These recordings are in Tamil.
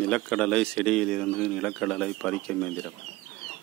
நிலக்கடலை செடியிலிருந்து நிலக்கடலை பறிக்க மேந்திரம்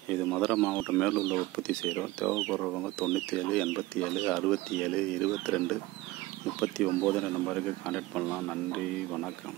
இது மதுரை மாவட்டம் மேலூரில் உற்பத்தி செய்கிறோம். தேவைப்படுறவங்க தொண்ணூற்றி ஏழு எண்பத்தி ஏழு அறுபத்தி ஏழு இருபத்தி ரெண்டு முப்பத்தி ஒம்பது நம்பருக்கு கான்டாக்ட் பண்ணலாம். நன்றி வணக்கம்.